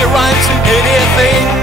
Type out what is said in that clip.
it rhymes to anything.